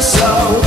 so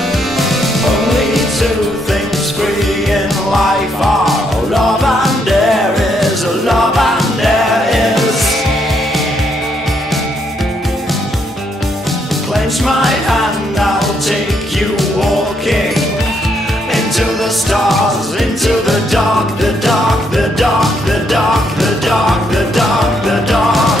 into the stars, into the dark, the dark, the dark, the dark, the dark, the dark, the dark.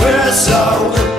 We're so.